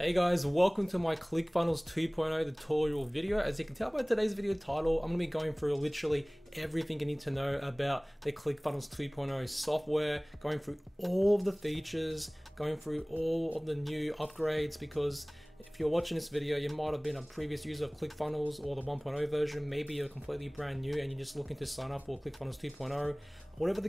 Hey guys, welcome to my ClickFunnels 2.0 tutorial video. As you can tell by today's video title, I'm to be going through literally everything you need to know about the ClickFunnels 2.0 software, going through all of the features, going through all of the new upgrades because if you're watching this video, you might have been a previous user of ClickFunnels or the 1.0 version. Maybe you're completely brand new and you're just looking to sign up for ClickFunnels 2.0. Whatever the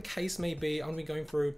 case may be, I'm to be going through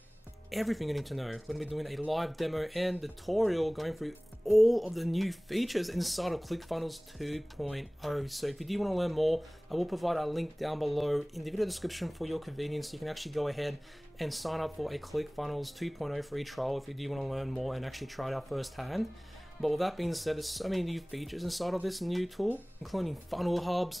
everything you need to know. We're to be doing a live demo and tutorial going through all of the new features inside of ClickFunnels 2.0. So if you do want to learn more, I will provide a link down below in the video description for your convenience. You can actually go ahead and sign up for a ClickFunnels 2.0 free trial if you do want to learn more and actually try it out firsthand. But with that being said, there's so many new features inside of this new tool, including funnel hubs,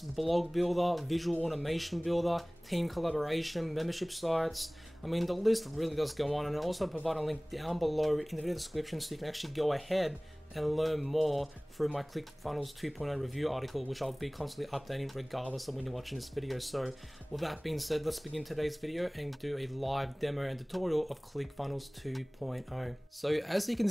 blog builder, visual automation builder, team collaboration, membership sites, I mean, the list really does go on, and I also provide a link down below in the video description so you can actually go ahead and learn more through my ClickFunnels 2.0 review article, which I'll be constantly updating regardless of when you're watching this video. So with that being said, let's begin today's video and do a live demo and tutorial of ClickFunnels 2.0. So as you can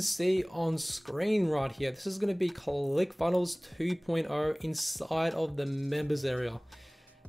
see on screen right here, this is going to be ClickFunnels 2.0 inside of the members area.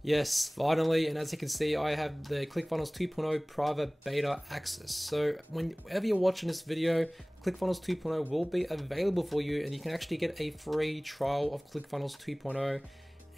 Yes, finally, and as you can see, I have the ClickFunnels 2.0 private beta access. So whenever you're watching this video, ClickFunnels 2.0 will be available for you and you can actually get a free trial of ClickFunnels 2.0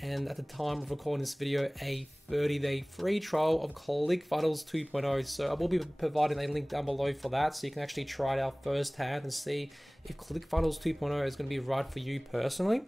and at the time of recording this video, a 30-day free trial of ClickFunnels 2.0. So I will be providing a link down below for that so you can actually try it out firsthand and see if ClickFunnels 2.0 is going to be right for you personally.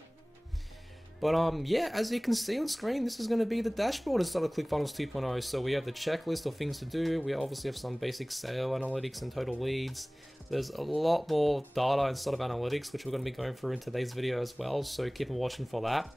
But um, yeah, as you can see on screen, this is going to be the dashboard instead of ClickFunnels 2.0. So we have the checklist of things to do. We obviously have some basic sale analytics and total leads. There's a lot more data instead of analytics, which we're going to be going through in today's video as well. So keep on watching for that.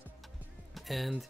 And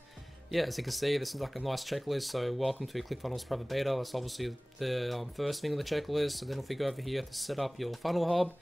yeah, as you can see, this is like a nice checklist. So welcome to ClickFunnels Private Beta. That's obviously the um, first thing on the checklist. And then if we go over here to set up your funnel hub,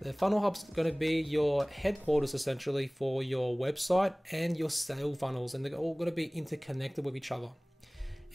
the funnel hub's going to be your headquarters essentially for your website and your sale funnels, and they're all going to be interconnected with each other.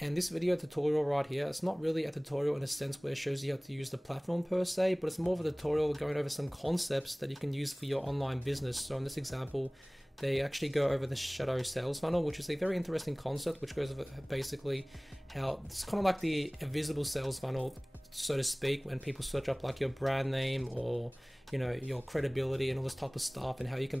And this video tutorial right here, it's not really a tutorial in a sense where it shows you how to use the platform per se, but it's more of a tutorial going over some concepts that you can use for your online business. So in this example, they actually go over the shadow sales funnel, which is a very interesting concept, which goes over basically how it's kind of like the invisible sales funnel, so to speak, when people search up like your brand name or you know your credibility and all this type of stuff and how you can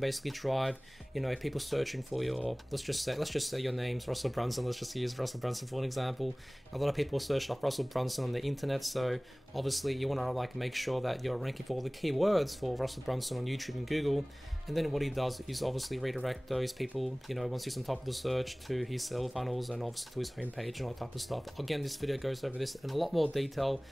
basically drive you know people searching for your let's just say let's just say your name's Russell Brunson. Let's just use Russell Brunson for an example. A lot of people search up Russell Brunson on the internet. So obviously you want to like make sure that you're ranking for all the keywords for Russell Brunson on YouTube and Google. And then what he does is obviously redirect those people you know once he's on top of the search to his sale funnels and obviously to his homepage and all that type of stuff. Again this video goes over this in a lot more detail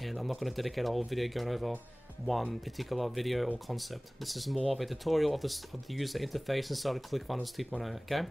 and I'm not going to dedicate a whole video going over one particular video or concept. This is more of a tutorial of, this, of the user interface inside of ClickFunnels 2.0, okay?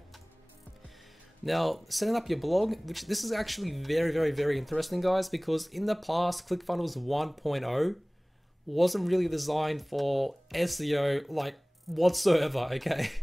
Now, setting up your blog, which this is actually very, very, very interesting, guys, because in the past, ClickFunnels 1.0 wasn't really designed for SEO, like, whatsoever, okay?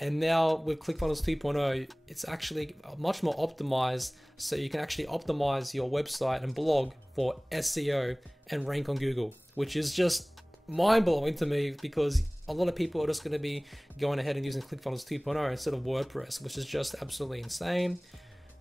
And now with ClickFunnels 2.0, it's actually much more optimized, so you can actually optimize your website and blog for SEO and rank on Google which is just mind blowing to me because a lot of people are just going to be going ahead and using ClickFunnels 2.0 instead of WordPress, which is just absolutely insane.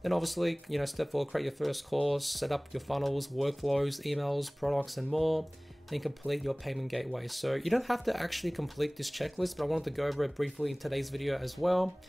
Then obviously, you know, step four, create your first course, set up your funnels, workflows, emails, products, and more, and complete your payment gateway. So you don't have to actually complete this checklist, but I wanted to go over it briefly in today's video as well.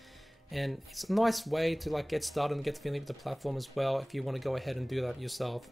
And it's a nice way to like get started and get familiar with the platform as well if you want to go ahead and do that yourself.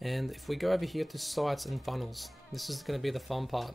And if we go over here to sites and funnels, this is going to be the fun part.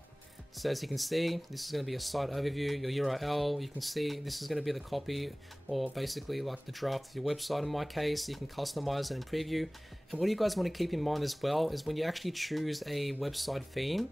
So as you can see, this is going to be a site overview, your URL. You can see this is going to be the copy or basically like the draft of your website in my case. You can customize it and preview. And what do you guys want to keep in mind as well is when you actually choose a website theme,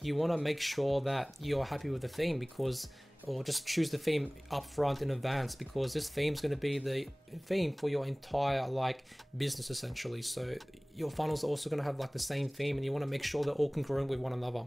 you want to make sure that you're happy with the theme because or just choose the theme up front in advance because this theme is going to be the theme for your entire like business essentially so your funnels are also going to have like the same theme and you want to make sure they're all congruent with one another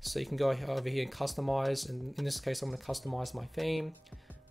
so you can go over here and customize and in this case i'm going to customize my theme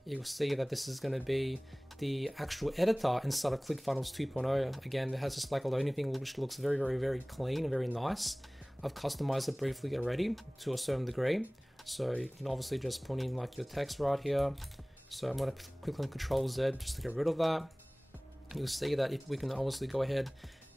you'll see that this is going to be the actual editor inside of ClickFunnels 2.0 again it has just like a loading thing which looks very very very clean and very nice I've customized it briefly already to a certain degree. So you can obviously just put in like your text right here. So I'm going to click on Control Z just to get rid of that. You'll see that if we can obviously go ahead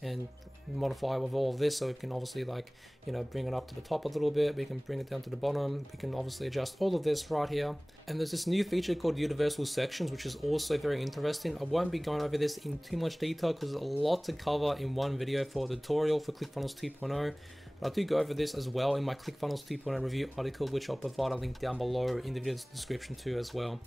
and modify with all of this. So we can obviously like you know bring it up to the top a little bit. We can bring it down to the bottom. We can obviously adjust all of this right here. And there's this new feature called universal sections which is also very interesting. I won't be going over this in too much detail because there's a lot to cover in one video for the tutorial for clickfunnels 2.0 but I do go over this as well in my ClickFunnels 2.0 review article, which I'll provide a link down below in the video description too as well.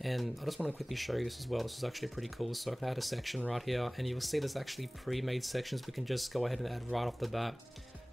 And I just want to quickly show you this as well. This is actually pretty cool. So I can add a section right here and you'll see there's actually pre-made sections we can just go ahead and add right off the bat.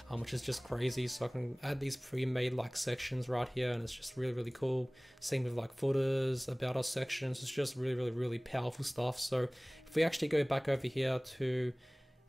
Um, which is just crazy. So I can add these pre-made like sections right here and it's just really, really cool. Same with like footers, about us sections. It's just really, really, really powerful stuff. So if we actually go back over here to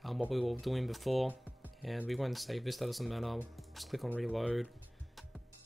um, what we were doing before and we won't save this, that doesn't matter. Just click on reload.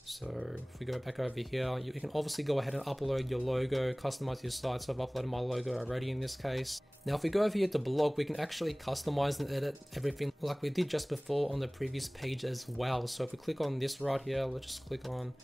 So if we go back over here, you, can obviously go ahead and upload your logo, customize your site. So I've uploaded my logo already in this case. Now, if we go over here to blog, we can actually customize and edit everything like we did just before on the previous page as well. So if we click on this right here, let's just click on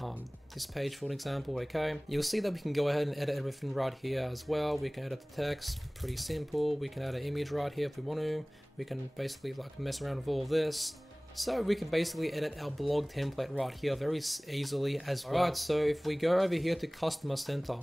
um, this page for an example, okay. You'll see that we can go ahead and edit everything right here as well. We can edit the text, pretty simple. We can add an image right here if we want to. We can basically like mess around with all this. So we can basically edit our blog template right here very easily as well. Alright, so if we go over here to customer center,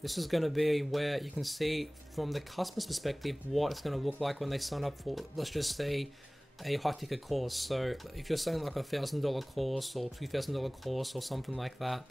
this is going to be where you can see from the customer's perspective what it's going to look like when they sign up for, let's just say, a high ticket course. So if you're selling like a thousand dollar course or two thousand dollar course or something like that,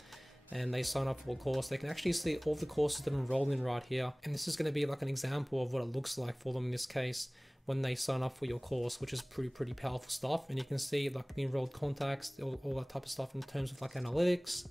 and they sign up for a course, they can actually see all the courses that are enrolled in right here. And this is going to be like an example of what it looks like for them in this case when they sign up for your course, which is pretty, pretty powerful stuff. And you can see like the enrolled contacts, all, all that type of stuff in terms of like analytics.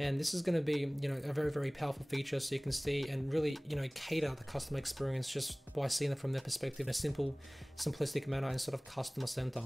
And this is going to be, you know, a very, very powerful feature so you can see and really, you know, cater the customer experience just by seeing it from their perspective in a simple, simplistic manner instead of customer center.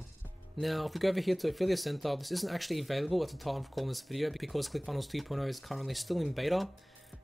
Now, if we go over here to Affiliate Center, this isn't actually available at the time of recording this video because ClickFunnels 2.0 is currently still in beta,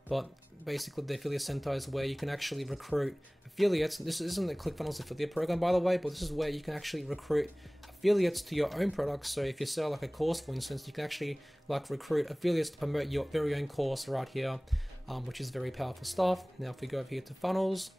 but basically the affiliate center is where you can actually recruit affiliates. This isn't the ClickFunnels affiliate program, by the way, but this is where you can actually recruit affiliates to your own products. So if you sell like a course, for instance, you can actually like recruit affiliates to promote your very own course right here, um, which is very powerful stuff. Now, if we go over here to funnels,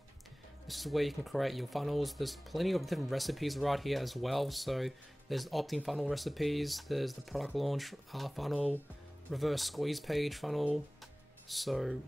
this is where you can create your funnels. There's plenty of different recipes right here as well. So there's opt-in funnel recipes. There's the product launch uh, funnel, reverse squeeze page funnel. So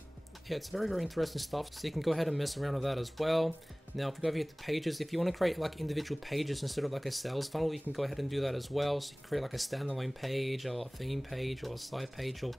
it's very, very interesting stuff. So you can go ahead and mess around with that as well. Now, if we go over here to pages, if you want to create like individual pages instead of like a sales funnel, you can go ahead and do that as well. So you can create like a standalone page or a theme page or a side page or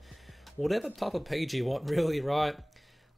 whatever type of page you want really, right?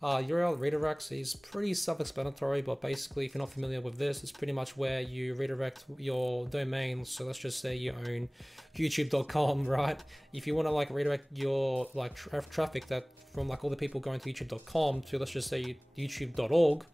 Uh, URL redirects is pretty self-explanatory, but basically, if you're not familiar with this, it's pretty much where you redirect your domain. So let's just say you own YouTube.com, right? If you want to like redirect your like tra traffic that from like all the people going to YouTube.com to let's just say YouTube.org,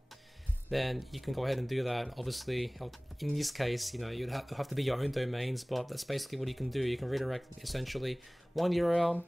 then you can go ahead and do that. Obviously, in this case, you know, you'd have, have to be your own domains, but that's basically what you can do. You can redirect essentially one URL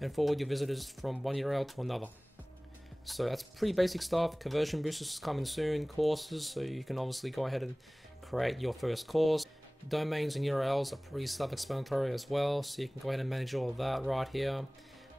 and forward your visitors from one URL to another. So that's pretty basic stuff. Conversion boosters coming soon, courses, so you can obviously go ahead and create your first course. Domains and URLs are pretty self-explanatory as well, so you can go ahead and manage all of that right here.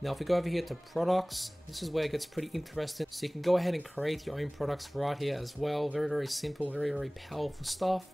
Now if we go over here to products, this is where it gets pretty interesting. So you can go ahead and create your own products right here as well. Very, very simple, very, very powerful stuff.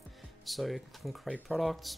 So you can create products.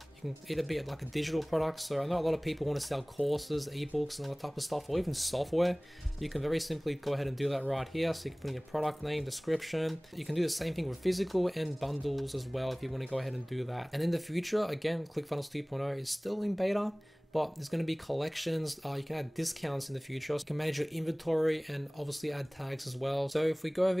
Can either be like a digital product. So I know a lot of people want to sell courses, ebooks, and all that type of stuff, or even software. You can very simply go ahead and do that right here. So you can put in your product name, description. You can do the same thing with physical and bundles as well if you want to go ahead and do that. And in the future, again, ClickFunnels 2.0 is still in beta but there's going to be collections. Uh, you can add discounts in the future. You can manage your inventory and obviously add tags as well. So if we go over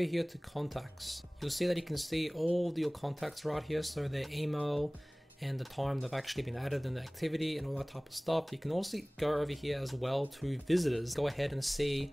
here to contacts, you'll see that you can see all your contacts right here. So their email, and the time they've actually been added and the activity and all that type of stuff. You can also go over here as well to visitors. Go ahead and see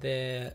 their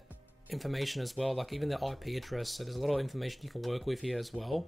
information as well, like even their IP address. So there's a lot of information you can work with here as well.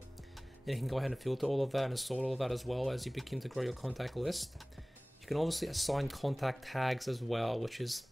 And you can go ahead and filter all of that and sort all of that as well as you begin to grow your contact list. You can obviously assign contact tags as well, which is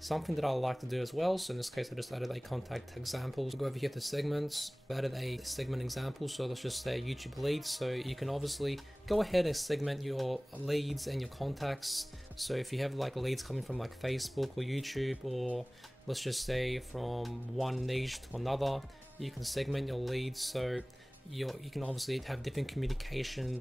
something that I like to do as well. So in this case, I just added a contact example. Go over here to segments, added a segment example. So let's just say YouTube leads. So you can obviously go ahead and segment your leads and your contacts. So if you have like leads coming from like Facebook or YouTube, or let's just say from one niche to another, you can segment your leads. So you you can obviously have different communication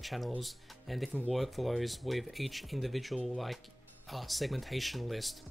channels and different workflows with each individual like uh, segmentation list.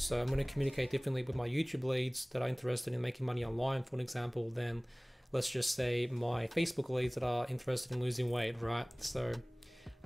So I'm going to communicate differently with my YouTube leads that are interested in making money online, for an example, than let's just say my Facebook leads that are interested in losing weight, right? So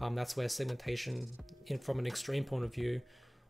um, that's where segmentation, in, from an extreme point of view,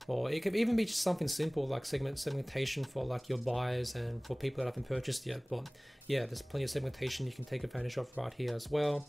or it could even be just something simple like segment segmentation for like your buyers and for people that haven't purchased yet. But yeah, there's plenty of segmentation you can take advantage of right here as well.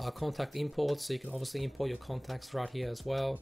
Uh, contact imports, so you can obviously import your contacts right here as well.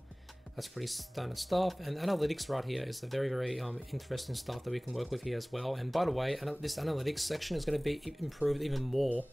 That's pretty standard stuff. And analytics right here is a very, very um, interesting stuff that we can work with here as well. And by the way, this analytics section is going to be improved even more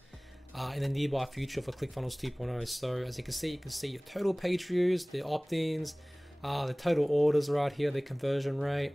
uh, in the nearby future for ClickFunnels 2.0. So as you can see, you can see your total page views, the opt-ins, uh, the total orders right here, the conversion rate.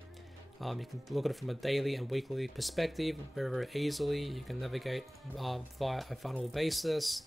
Um, you can look at it from a daily and weekly perspective very, very easily. You can navigate uh, via a funnel basis.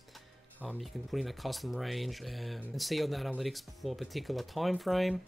Um, you can put in a custom range and, see on the analytics for a particular time frame.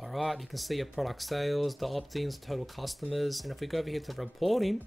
All right, you can see your product sales, the opt-ins, total customers. And if we go over here to reporting,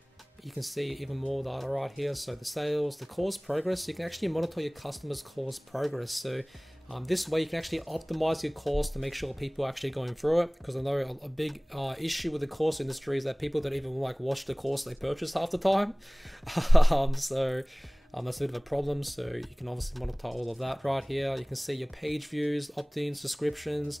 you can see even more data right here. So the sales, the course progress, you can actually monitor your customers' course progress. So um, this way you can actually optimize your course to make sure people are actually going through it because I know a, a big uh, issue with the course industry is that people don't even like watch the course they purchase half the time. um, so um, that's a bit of a problem. So you can obviously monitor all of that right here. You can see your page views, opt-ins, subscriptions,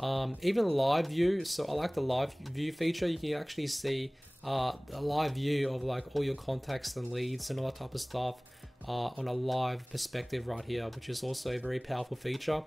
um, even live view. So I like the live view feature. You can actually see uh, a live view of like all your contacts and leads and all that type of stuff uh, on a live perspective right here, which is also a very powerful feature.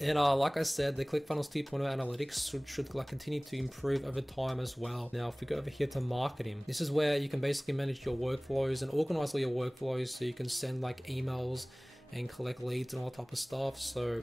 And uh, like I said, the ClickFunnels 2.0 analytics should, should like continue to improve over time as well. Now, if we go over here to marketing, this is where you can basically manage your workflows and organize all your workflows so you can send like emails and collect leads and all type of stuff. So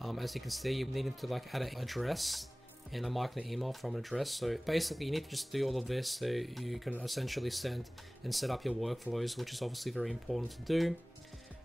um, as you can see, you need to like add an address and a marketing email from an address. So basically you need to just do all of this so you can essentially send and set up your workflows, which is obviously very important to do.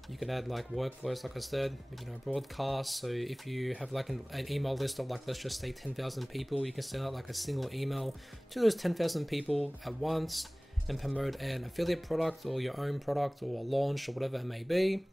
You can add like workflows, like I said, you know, broadcasts. So if you have like an, an email list of like, let's just say 10,000 people, you can send out like a single email to those 10,000 people at once and promote an affiliate product or your own product or a launch or whatever it may be.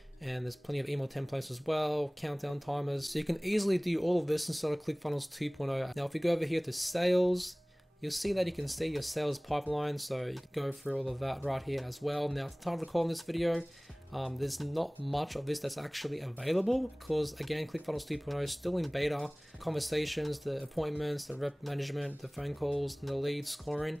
And there's plenty of email templates as well, countdown timers. So you can easily do all of this inside of ClickFunnels 2.0. Now, if you go over here to sales, you'll see that you can see your sales pipeline. So you can go through all of that right here as well. Now, the time of recording this video, um, there's not much of this that's actually available because again, ClickFunnels 2.0 is still in beta. Conversations, the appointments, the rep management, the phone calls, and the lead scoring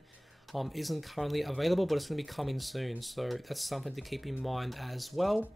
um, isn't currently available, but it's going to be coming soon. So that's something to keep in mind as well.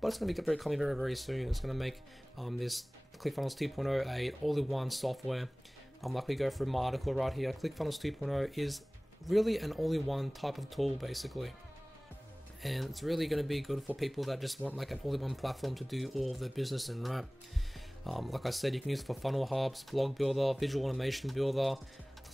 But it's going to be very coming very, very soon. It's going to make um, this ClickFunnels 2.0 a all-in-one software. Um, like we go through my article right here, ClickFunnels 2.0 is really an all-in-one type of tool, basically and it's really going to be good for people that just want like an all-in-one platform to do all of their business in right? Um, like I said you can use it for funnel hubs blog builder visual automation builder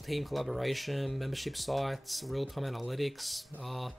team collaboration membership sites real-time analytics uh,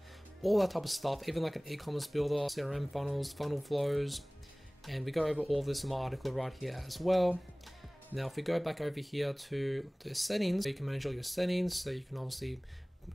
all that type of stuff even like an e-commerce builder CRM funnels funnel flows. And we go over all this in my article right here as well. Now if we go back over here to the settings you can manage all your settings so you can obviously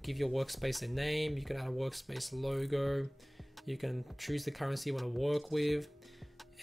give your workspace a name, you can add a workspace logo, you can choose the currency you want to work with,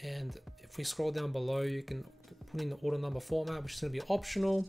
and if we scroll down below, you can put in the order number format, which is going to be optional.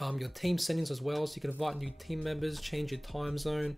Um, your team settings as well, so you can invite new team members, change your time zone,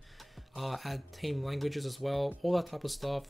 uh, add team languages as well, all that type of stuff.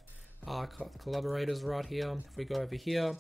Uh, collaborators right here. If we go over here,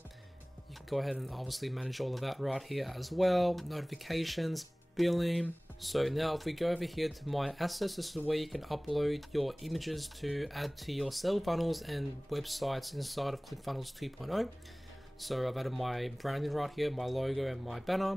you can go ahead and obviously manage all of that right here as well. Notifications, so now if we go over here to my assets, this is where you can upload your images to add to your sell funnels and websites inside of ClickFunnels 2.0. So I've added my branding right here, my logo and my banner.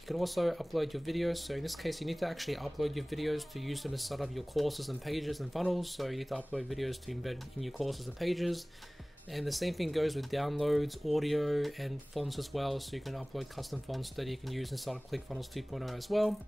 You can also upload your videos. So in this case, you need to actually upload your videos to use them inside of your courses and pages and funnels. So you need to upload videos to embed in your courses and pages. And the same thing goes with downloads, audio, and fonts as well. So you can upload custom fonts that you can use inside of ClickFunnels 2.0 as well.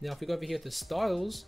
Now, if we go over here to styles,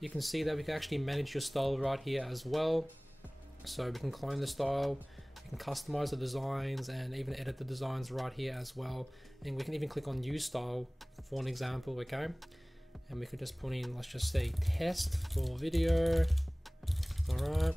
you can see that we can actually manage your style right here as well. So we can clone the style, we can customize the designs and even edit the designs right here as well. And we can even click on new style for an example, okay? And we could just put in, let's just say test for video. All right.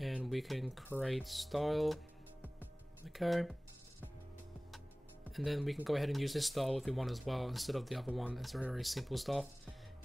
And we can create style, okay? And then we can go ahead and use this style if we want as well, instead of the other one. It's very, very simple stuff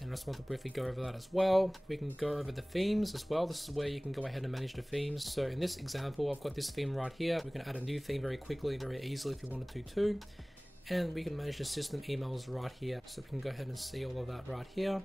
and I just want to briefly go over that as well. We can go over the themes as well. This is where you can go ahead and manage the themes. So in this example, I've got this theme right here. We can add a new theme very quickly, very easily if you wanted to too. And we can manage the system emails right here. So we can go ahead and see all of that right here.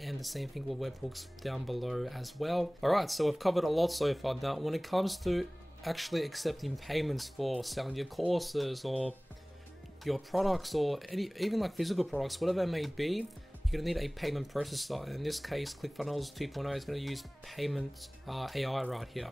And the same thing with webhooks down below as well. All right, so we've covered a lot so far. Now, when it comes to actually accepting payments for selling your courses or your products or any even like physical products, whatever it may be, you're to need a payment processor. In this case, ClickFunnels 2.0 is going to use Payments uh, AI right here.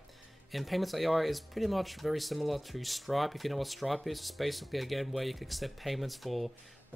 And Payments AI is pretty much very similar to Stripe. If you know what Stripe is, it's basically again where you can accept payments for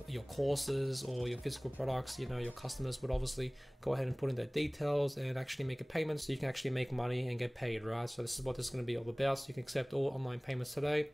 your courses or your physical products. You know, your customers would obviously go ahead and put in their details and actually make a payment so you can actually make money and get paid, right? So this is what this is going to be all about. So you can accept all online payments today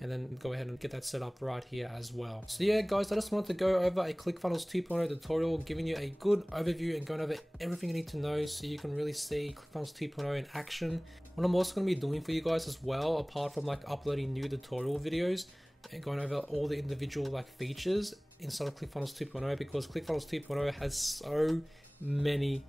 and then go ahead and get that set up right here as well. So yeah, guys, I just wanted to go over a ClickFunnels 2.0 tutorial, giving you a good overview and going over everything you need to know so you can really see ClickFunnels 2.0 in action. What I'm also going to be doing for you guys as well, apart from like uploading new tutorial videos and going over all the individual like features inside of ClickFunnels 2.0 because ClickFunnels 2.0 has so many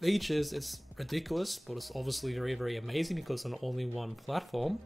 features. It's ridiculous, but it's obviously very, very amazing because on only one platform.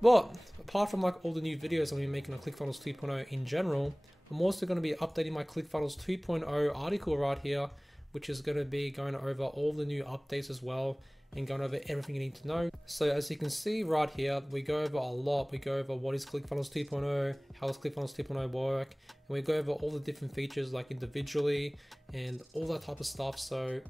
But apart from like all the new videos I'm to be making on ClickFunnels 2.0 in general, I'm also going to be updating my ClickFunnels 2.0 article right here, which is going to be going over all the new updates as well and going over everything you need to know. So as you can see right here, we go over a lot. We go over what is ClickFunnels 2.0, how does ClickFunnels 2.0 work, and we go over all the different features like individually and all that type of stuff. So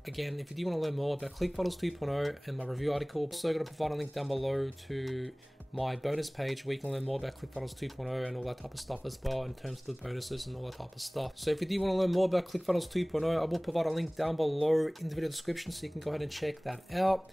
again, if you do want to learn more about ClickFunnels 2.0 and my review article, I'm also going to provide a link down below to my bonus page where you can learn more about ClickFunnels 2.0 and all that type of stuff as well in terms of the bonuses and all that type of stuff. So if you do want to learn more about ClickFunnels 2.0, I will provide a link down below in the video description so you can go ahead and check that out.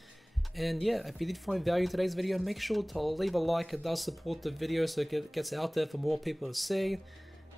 And yeah, if you did find value in today's video, make sure to leave a like. It does support the video so it gets out there for more people to see.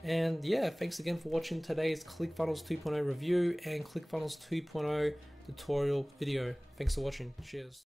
And yeah, thanks again for watching today's ClickFunnels 2.0 review and ClickFunnels 2.0 tutorial video. Thanks for watching. Cheers.